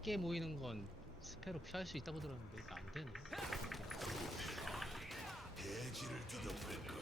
작게 모이는 건 스페로 피할 수 있다고 들었는데 이거 안 되네.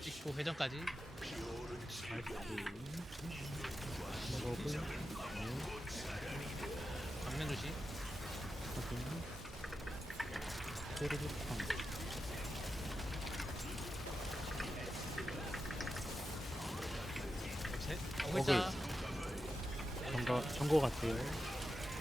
찍고 회전까지. 먹어보고 방면 조심. 확인 때리기팡 셋. 어, 거기 회자. 정거 정거 같아요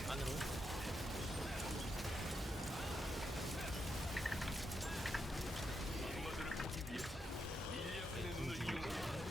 안으로.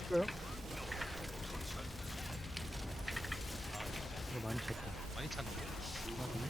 뭐요? 이거 많이 쳤다 많이 찼는데. 확인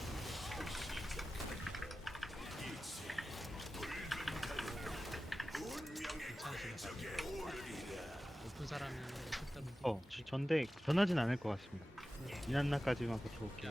괜찮으시네. 높은 사람이 속도로. 어 저- 전데 변하진 않을 것 같습니다 이난나까지만 버텨볼게요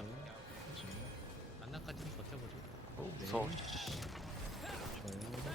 안나까지는 버텨보죠. 어, 네. 무서워. 좋아요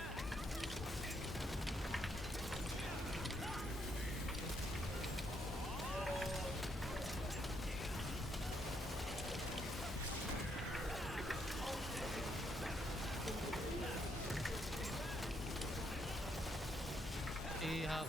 A하고.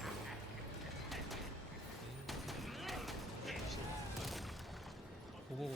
보고.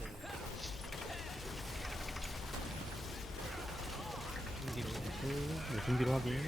뒤로. 네, 준비로 확인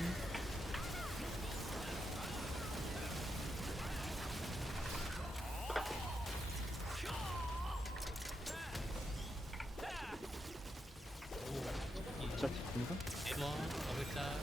자 됐습니다 1번 어글자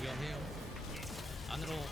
위험해요 안으로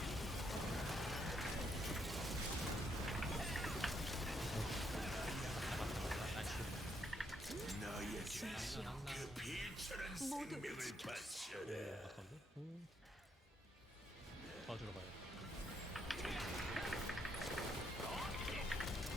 도와주러 가요.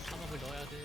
사막을 넣어야 돼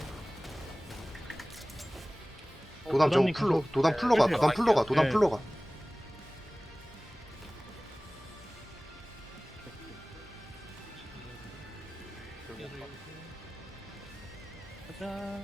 도담 저거 도담님 풀로 가서- 도담 풀로 가 네, 도담 풀로 가 도담 네. 풀로 가. 뛰어들고 가자.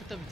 그다음에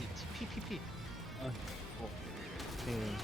PPP 네.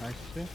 나이스.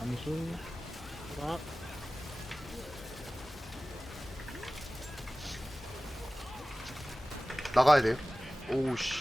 암수. 아. 나가야 돼요? 오우씨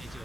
에이지가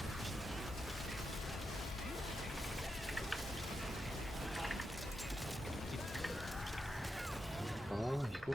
아 이거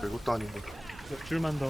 별 것도 아니고. 몇 줄만 더.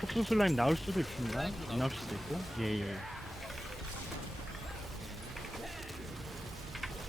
촉수 슬라임 나올 수도 있습니다. 안 나올 수도 있고. 예 예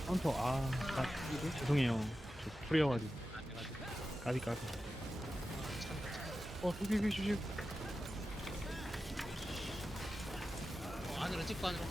카운터 아 가, 죄송해요. 저 까비 까비. 아, 참어 비비. 어, 안으로 찍고 안으로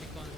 찍고 안으로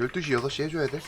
12시 6시 해줘야 돼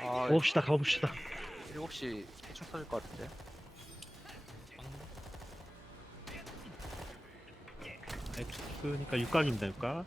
아, 가봅시다 가봅시다 7시 대충 터질 것 같은데. X니까 육각입니다 육각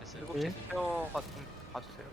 됐어요 7시 네. 스페어가 좀 봐주세요.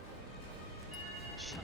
샷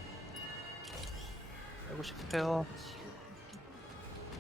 7시 스페어.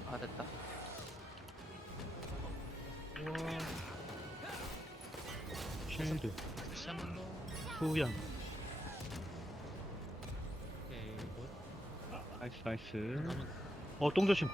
아, 됐다. 쉴드. 후양 오케이 굿 나이스 나이스. 어 똥 조심.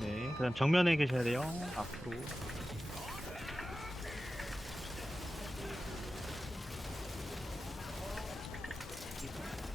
여기 네 그다음 정면에 계셔야 돼요. 앞으로.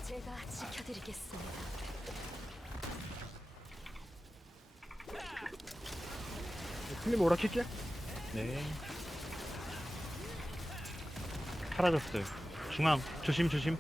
제가 지켜드리겠습니다. 클립 오락킬게. 네. 사라졌어요. 중앙 조심 조심.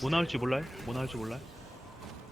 뭐 나올지 몰라요? 뭐 나올지 몰라요?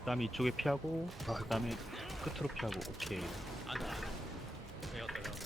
그 다음에 이쪽에 피하고 아, 그 다음에 끝으로 피하고 오케이.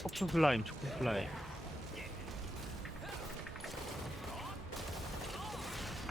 촉수 슬라임 촉수 슬라임.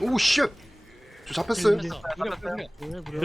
오우 쉣! 저 잡혔어요. 나 죽는-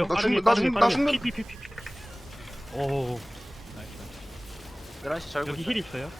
나 죽는- 나 죽는-. 오 11시 절고 여기 있어요. 힐 있어요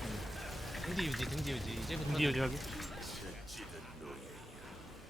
등뒤 유지, 등뒤 유지. 이제부터 등뒤 여기 하기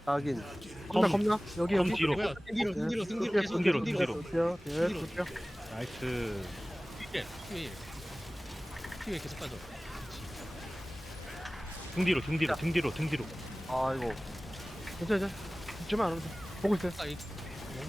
낙인. 겁나 겁나. 여기 검 여기. 뒤로 뭐야? 등뒤로, 등뒤로, 등뒤로, 계속 등뒤로, 등뒤로. 등뒤로. 뛰어 뛰어 뛰어. 나이스 예. 피해 계속 빠져. 등 뒤로 등 뒤로 등 뒤로 등 뒤로 아이고. 괜찮아 괜찮아. 좀 안. 오면서. 보고 있어요. 뭔가 이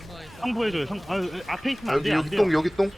뭔가 이 상부해줘요 상 아, 에, 앞에 있으면 아, 안 여기 안 여기 돼요 똥 여기 똥.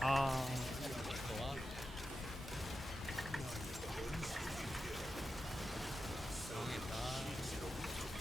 아. 당황했다.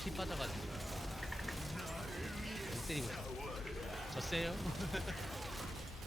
피 빠져가지고. 못 때리고 있어. 졌어요.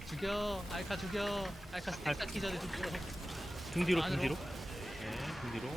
죽여. 알카 죽여. 알카 스택 쌓기 전에 죽여. 등 뒤로 등 안으로. 뒤로 네등 뒤로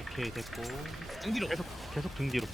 오케이 됐고 등 뒤로. 계속 계속 등 뒤로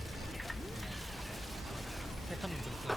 패턴 좀 쓰고.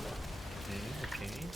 네 오케이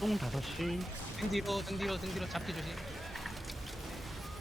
똥 다섯 시 등 뒤로, 등 뒤로, 등 뒤로 잡기 조심.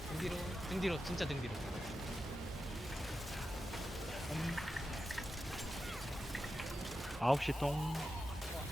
등 뒤로, 등 뒤로, 진짜 등 뒤로. 아홉 시똥.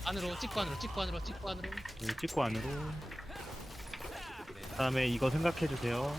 안으로, 찍고 안으로, 찍고 안으로, 찍고 안으로. 네, 찍고 안으로. 그 다음에 이거 생각해 주세요.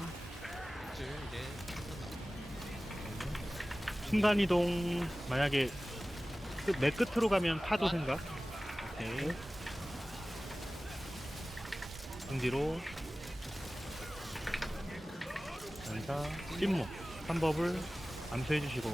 줄 이제. 순간 이동. 만약에 끝, 맨 끝으로 가면 파도 아. 생각? 오케이. 등 뒤로. 연사 찐무 3법을 암수 해 주시고.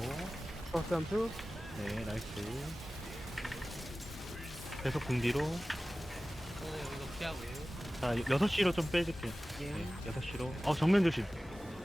버스 함수. 네 나이스. 계속 등 뒤로. 어, 이거 피하고. 자 6시로 좀 빼줄게요. 네 6시로. 어 정면 조심.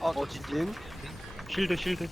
어, 어 지진. 쉴드 쉴드.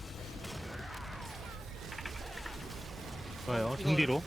좋아요. 등 뒤로.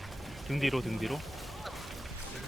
등 뒤로 등 뒤로.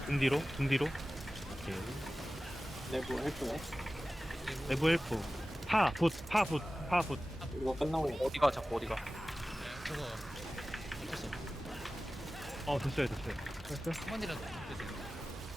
등 뒤로 등 뒤로. 오케이. 내부 헬프네. 내부 헬프. 파붓파붓파붓 이거 끝나고 어디가 자꾸 어디가. 네, 저거 어쩔 수 없어. 어 됐어요 됐어요 됐어. 한 번이라도 됐어요.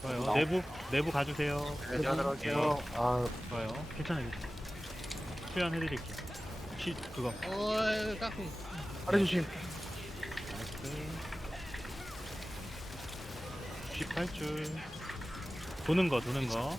좋아요 내부 내부 가주세요 네, 들어갈게요. 아 좋아요 괜찮아요 수연해드릴게요 시 그거 어, 까꿍. 아래 조심. 나이스 18줄 도는 거 도는 거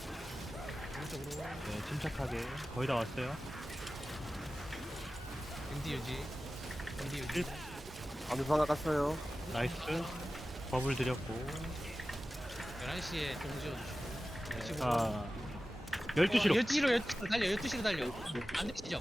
오른쪽으로. 네, 침착하게 거의 다 왔어요 등뒤 유지. 등뒤 유지. 암수 하나 깠어요. 나이스 버블 드렸고 11시에 동 지어주시고. 그리고 자 12시로 12시로, 12시로 달려, 12시로 달려. 안 되시죠?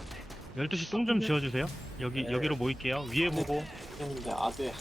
12시 똥 좀 지어주세요 여기 네. 여기로 모일게요 위에 보고 근데 아재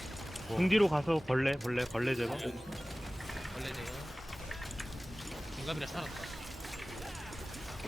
등 뒤로 가서 벌레 벌레 벌레 제거 원래 제가. 중갑이라 살았다.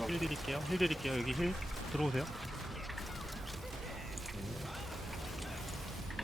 힐 드릴게요 힐 드릴게요 여기 힐 들어오세요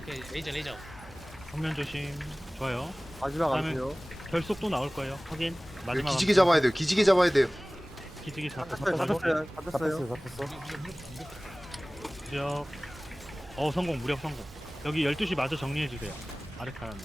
오케이, 레이저, 레이저. 정면 조심 좋아요 마지막 다음에 암수요. 결속 또 나올 거예요 확인 마지막 기지개 잡아야 돼요. 기지개 잡아야 돼요. 기지개 잡고 잡혔어요. 잡고 잡혔어요. 잡혔어요. 무력 어 성공 무력 성공 여기 12시 마저 정리해 주세요 아르카람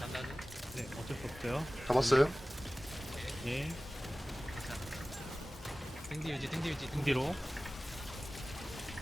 단단해. 네 어쩔 수 없어요 잡았어요. 예 등뒤 유지, 등뒤 유지, 등 뒤로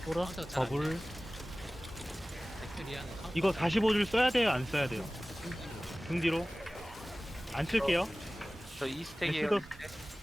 보라. 백트리아. 카운터 이거 45줄 써야 돼요 안 써야 돼요 등 뒤로 안 쓸게요 저 이스택이에요. 에스더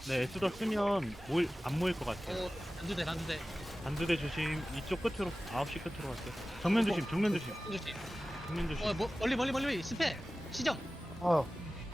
네 에스더 쓰면 모일 안 모일 것 같아요 어, 단두대, 단두대. 반두대 조심 이쪽 끝으로 9시 끝으로 갈게요 정면 조심 정면 조심 조심. 정면 조심 어, 뭐, 멀리, 멀리, 멀리, 스페. 시정. 아.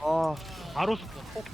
아. 바로 스폭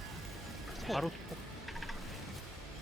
스포. 바로 스폭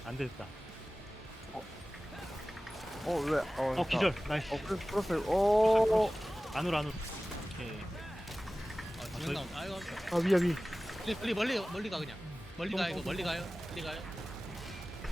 안 됐다 어 왜? 어. 어 기절 나이스 어 풀- 풀었어요. 어. 안으로 안으로 오케이 어, 지금 나온. 아이고. 아 위야 위. 멀리, 멀리, 멀리, 멀리 가 그냥. 멀리 가 이거, 멀리 가요. 멀리 가요.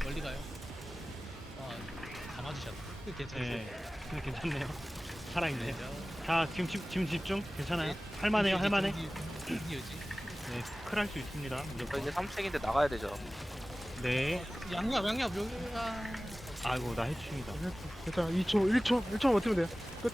멀리 가요. 아, 다 맞으셨네. 그 괜찮으세요? 네 근데 괜찮네요 살아있네요 네. 자 지금 집, 지금 집중 괜찮아요 할만해요 할만해 등뒤 유지. 네 클할 수 있습니다 저 무조건 이제 3층인데 나가야 되죠. 네 양옆, 양옆, 여기가. 아이고 나 해충이다 괜찮아. 2초 1초 1초만 버티면 돼요.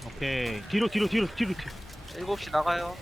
오케이 뒤로 뒤로 뒤로 뒤로 뒤로 7시 나가요.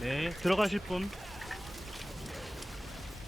네 들어가실 분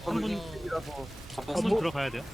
한 분, 이라서 한 잡혔어. 분 들어가야 돼요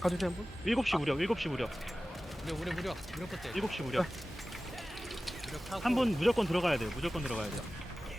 가주세요 한 분. 7시 무력 7시 무력 무력 무력 무력 무력 끝에 7시 무력. 무력하고 한 분 무조건 들어가야 돼요. 무조건 들어가야 돼요.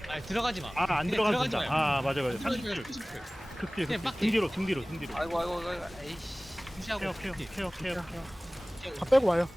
아니 들어가지 마 아, 안 그냥 들어가도 들어가지 된다. 마요. 아, 맞아, 맞아. 들어가지 마요 30줄. 30줄 극딜, 그냥 극딜. 빡 등 뒤로, 등 뒤로, 등 뒤로. 아이고 아이고 아이고 에이씨 무시하고 케어, 케어, 딜. 케어, 케어, 케어. 다 빼고 와요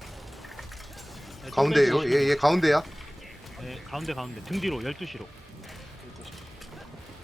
네, 가운데에요? 좀 얘, 얘 가운데야? 네, 가운데, 가운데. 등 뒤로, 12시로.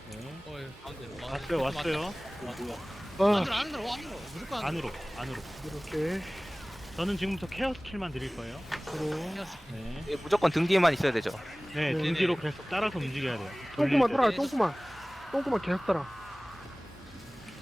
네. 어 예, 가운데로 와, 왔어요, 왔어요. 어 안으로 안으로 와, 안으로 무조건 안으로 안으로, 안으로. 이렇게 저는 지금부터 케어 스킬만 드릴 거예요. 서로 네. 얘 무조건 등 뒤에만 있어야 되죠 네, 등 네네. 뒤로 계속 따라서 움직여야 돼요. 똥구만 때. 따라가 똥구만 똥구만 계속 따라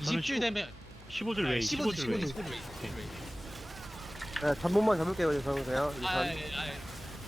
20줄 되면 15줄 웨이, 15줄 15줄 웨이. 15줄 웨이 네, 잠깐만 잡을게요, 죄송해요. 아, 아,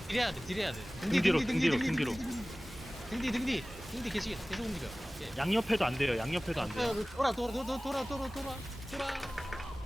딜해야 돼, 딜해야 돼. 등 뒤로, 등 뒤로, 등 뒤로. 등뒤, 등뒤, 등뒤 계속 계속 움직여. 예. 양옆에도 안 돼요. 양옆에도 안 돼요. 어, 돌아, 돌아, 돌아, 돌아, 돌아, 돌아, 돌아.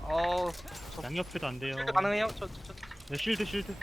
어우 양옆에도 안 돼요. 실드 가능해요? 저, 저, 저. 네, 실드, 실드.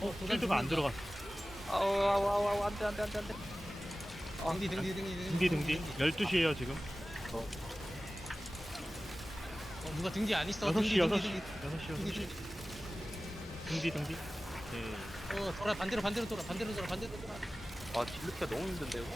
어, 실드가 안 들어갔어. 아우 아우 아우 아우 안 돼 안 돼 안 돼 안 돼 등뒤, 등뒤, 등뒤, 등뒤, 등뒤. 12시에요, 지금. 어, 누가 등뒤 안 있어? 6시, 등뒤, 6시. 등뒤, 등뒤, 6시, 등뒤, 6시. 등뒤. 등뒤, 등뒤. 네. 어, 돌아, 반대로, 반대로 돌아, 반대로 돌아, 반대로 돌아. 아 딜르키가 너무 힘든데 이거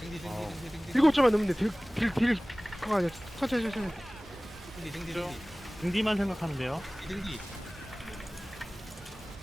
등뒤, 등뒤, 어. 등뒤, 등뒤. 일곱 점만 넣으면 돼 딜 딜딜 강하게 천천히 천천히 등뒤, 등뒤, 등뒤, 등뒤만 생각하면 돼요. 등뒤.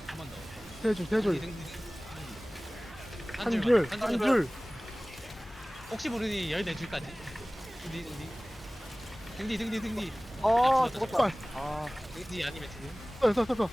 한 번 더. 세줄 등뒤, 세줄 등뒤, 등뒤. 한 줄만, 줄 한 한 줄만. 줄 혹시 모르니 14줄까지. 등뒤, 등뒤. 등뒤, 등뒤, 등뒤. 어, 죽었다. 아, 등뒤 아니면 지금. 써써 써써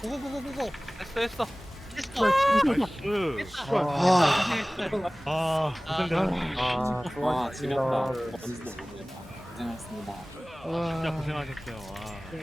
고고고고고고. 했어 했어 했어. 나이스. 아, 아, 고생되셨습니다. 아, 와 수고하셨습니다. 지렸다 모르겠다 고생하셨습니다 진짜 고생하셨어요. 와.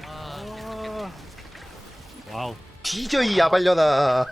아, 와우. 뒤져 이 야발려나.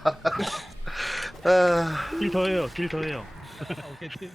아, 딜 더해요, 딜 더해요. 오케이. 딜.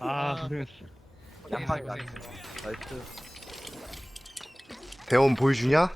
아, 아. 고생했어. 양파이 고생했어, 고생했어. 대원 보여주냐?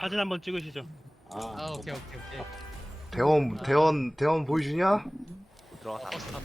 사진 한번 찍으시죠. 아, 아 오케이, 오케이, 오케이. 대원, 대원, 대원 보여주냐? 들어가서 어, 스탑.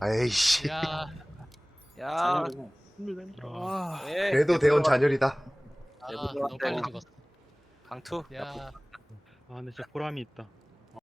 아이씨. 야, 야아 예. 그래도 대원 잔열이다. 아, 너 빨리 죽었어. 강투 야, 아, 근데 진짜 보람이 있다.